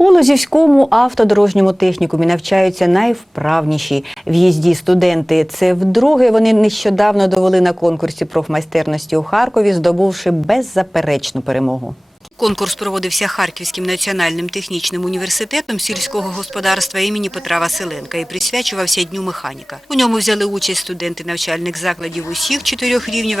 У Лозівському автодорожньому технікумі навчаються найвправніші в їзді студенти. Це вдруге вони нещодавно довели на конкурсі профмайстерності у Харкові, здобувши беззаперечну перемогу. Конкурс проводився Харківським національним технічним університетом сільського господарства імені Петра Василенка і присвячувався Дню механіка. У ньому взяли участь студенти навчальних закладів усіх чотирьох рівнів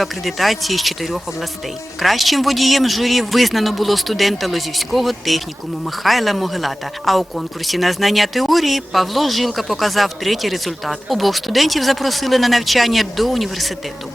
акредитації з чотирьох областей. Кращим водієм журі визнано було студента Лозівського технікуму Михайла Могилата. А у конкурсі на знання теорії Павло Жилка показав третій результат. Обох студентів запросили на навчання до університету.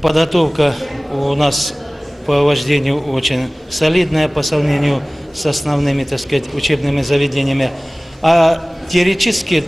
Подготовка у нас по вождению очень солидная по сравнению с основными, так сказать, учебными заведениями. А теоретически,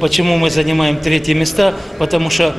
почему мы занимаем третьи места? Потому что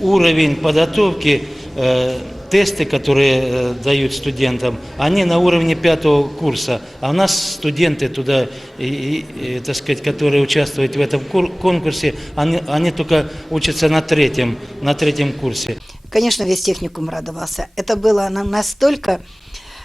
уровень подготовки, э, тесты, которые э, дают студентам, они на уровне пятого курса. А у нас студенты туда, и, и, и, так сказать, которые участвуют в этом кур- конкурсе, они, они только учатся на третьем, на третьем курсе. Конечно, весь техникум радовался. Это было настолько,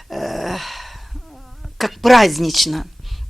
э, как празднично,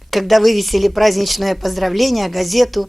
когда вывесили праздничное поздравление, газету,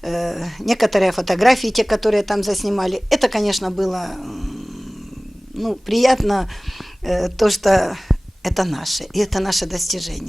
э, некоторые фотографии, те, которые там заснимали. Это, конечно, было ну, приятно, э, то, что это наше, и это наше достижение.